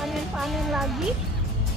panen-panen lagi,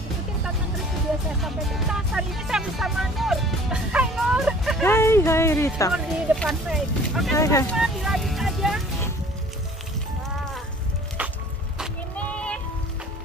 ikutin kata terus video saya sampai tuntas. Hari ini saya bersama Nur. Hai Nur. Hai, hai Rita. Nur di depan saya. Oke Hai, hai. teman-teman dilanjut aja. Nah, ini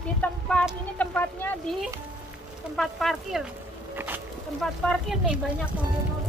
di tempat ini tempatnya di tempat parkir. Tempat parkir nih banyak mobil-mobil.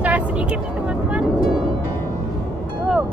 Tinggal sedikit nih teman-teman. Tuh.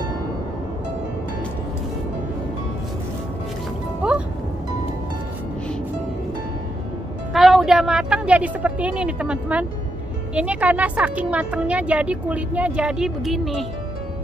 Uh. Kalau udah matang jadi seperti ini nih teman-teman. Ini karena saking matangnya jadi kulitnya jadi begini.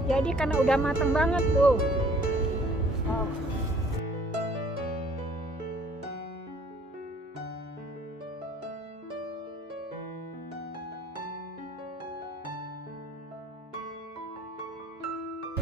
Jadi karena udah matang banget tuh.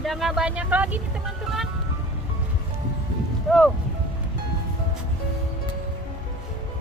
Udah nggak banyak lagi nih teman-teman. Tuh.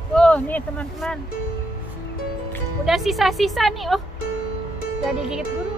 Tuh nih teman-teman. Udah sisa-sisa nih. Oh. Udah digigit dulu.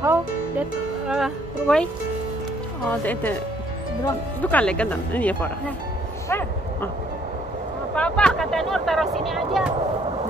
How that uh, Ruwai? Ja, det är inte... Bro. Du kan lägga den, är ingen fara. Nah, kan? Ah. Apa-apa kata Nur taruh sini aja.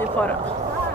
Är fara. Ah.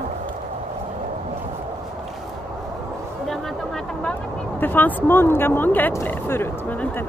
Det fanns många, många äpplen förut, men inte nu.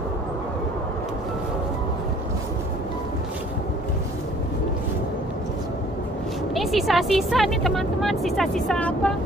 Ini sisa-sisa nih teman-teman, sisa-sisa apa?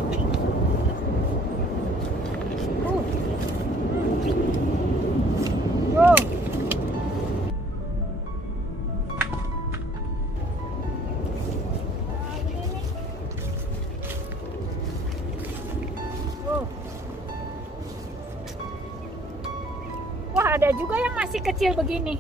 Ada juga yang masih kecil begini.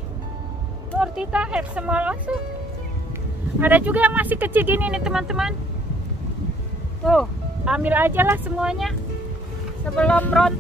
Nur Tita have small also. Ada juga yang masih kecil gini nih teman-teman. Tuh, ambil aja lah semuanya sebelum rontok.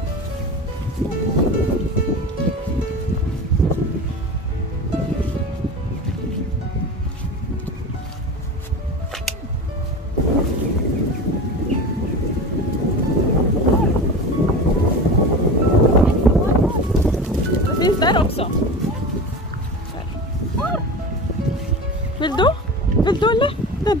Den.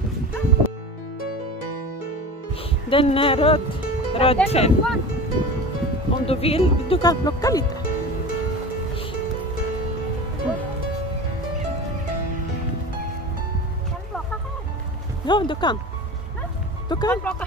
Den är röd. Röd själv. Om du vill, du kan plocka lite. Kan plocka här. Ja, du kan. Du Kan plocka.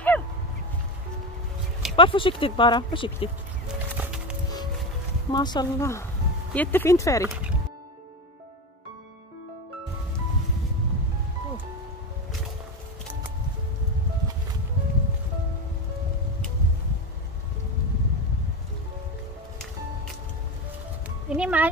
Var försiktigt bara, försiktigt. Mashallah. Jättefint färg.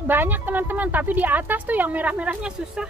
Banyak teman-teman, tapi di atas tuh yang merah-merahnya susah.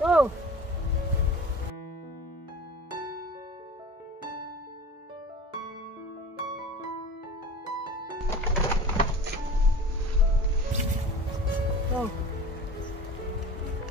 Tuh.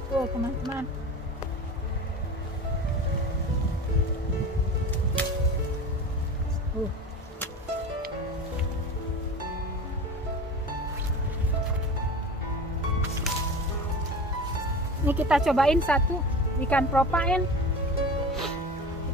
Tuh teman-teman. Ini kita cobain satu ikan propain.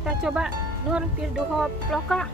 Kita coba Nur pir duho ploka.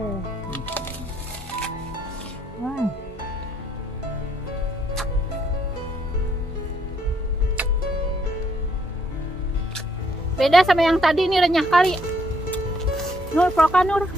Oh. Hmm. Beda sama yang tadi ini renyah kali. Nur, ploka Nur.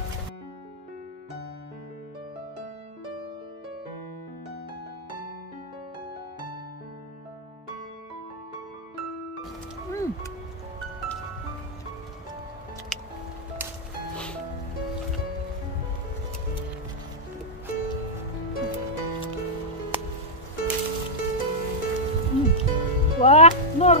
Wah, Nur,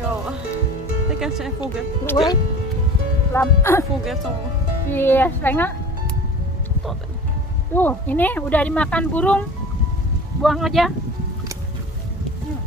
Ja, det kanske är en fågel. wait. Lam, Fågel som iya, den. Tuh, ini udah dimakan burung. Buang aja. Hmm.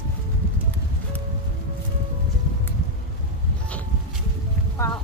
Wow.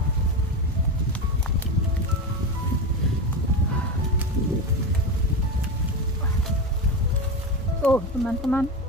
Tuh, teman-teman.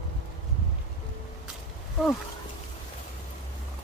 Uh.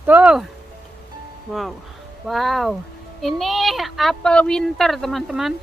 Tuh. Wow. Wow, ini apel winter teman-teman.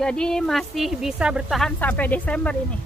Jadi masih bisa bertahan sampai Desember ini.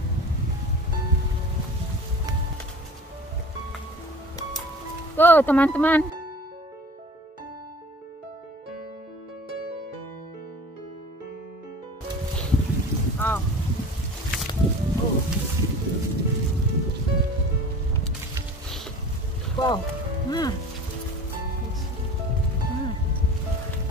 Tuh teman-teman.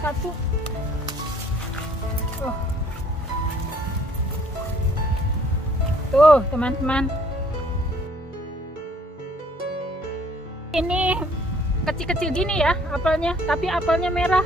Satu. Oh. Tuh, teman-teman. Ini kecil-kecil gini ya apelnya, tapi apelnya merah.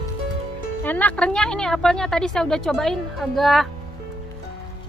Enak renyah ini apelnya. Tadi saya udah cobain agak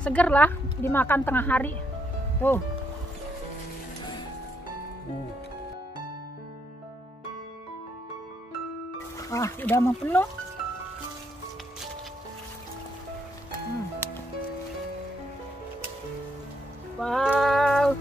seger lah dimakan tengah hari. Tuh. Wah, udah mau penuh. Wow.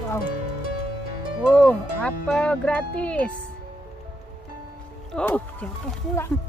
Wow. Oh, apel gratis. Oh, jatuh pula.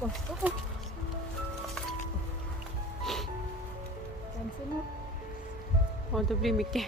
Oh, oh, oh. Sini. Ja, det blir mycket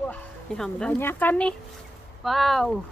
Wah, i handen. banyak kan nih. Wow.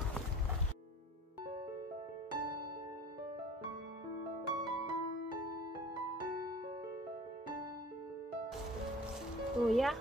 Tuh ya.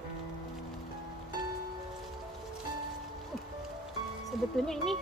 Sebetulnya ini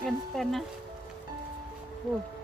kan karena uh.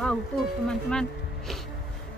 Wow, tuh teman-teman.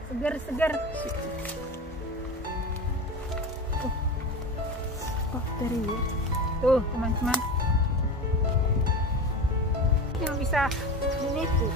Segar-segar. Batterier. Tuh, teman-teman. Yang bisa ini tuh.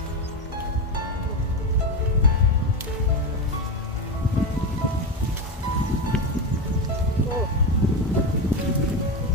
Tuh.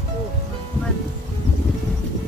Tuh, teman-teman.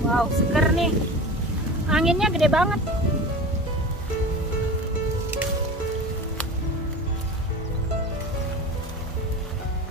Wow, seger nih. Anginnya gede banget.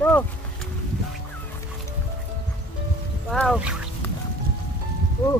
Tuh. Wow. Uh.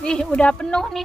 Ih, udah penuh nih.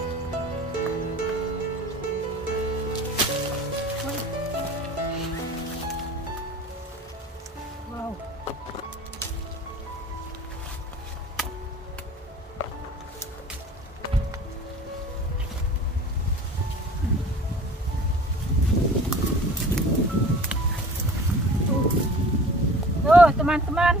Teman-teman.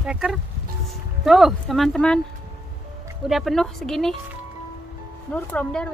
Reker. Tuh, teman-teman. Udah penuh segini. Nur from there.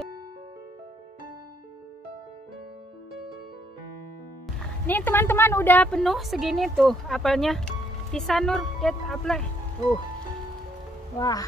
Nih teman-teman udah penuh segini tuh apelnya. Bisa Nur, lihat apel. Tuh. Wah.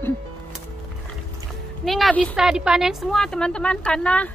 Ini nggak bisa dipanen semua teman-teman karena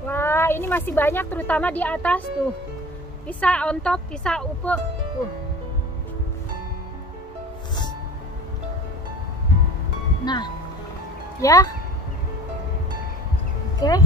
wah ini masih banyak terutama di atas tuh. Bisa on top, bisa upe. Tuh. Nah, ya. Oke.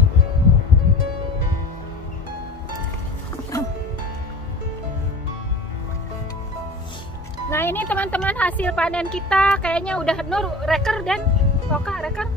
Nah ini teman-teman hasil panen kita kayaknya udah nur reker dan oka reker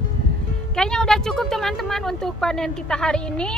kayaknya udah cukup teman-teman untuk panen kita hari ini.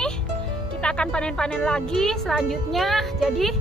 Kita akan panen-panen lagi selanjutnya. Jadi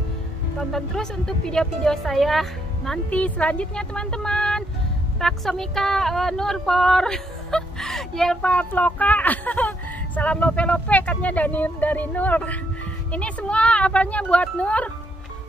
tonton terus untuk video-video saya nanti selanjutnya teman-teman. Taksomika uh, nur por yelpa ploka. Salam lope-lope katanya dari, dari nur. Ini semua apanya buat nur.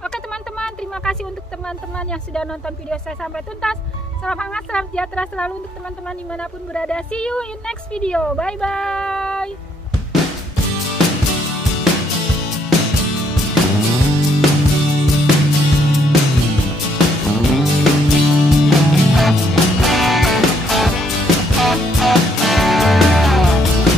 Oke teman-teman, terima kasih untuk teman-teman yang sudah nonton video saya sampai tuntas. Salam hangat, salam sejahtera selalu untuk teman-teman di mana pun berada. See you in next video. Bye-bye.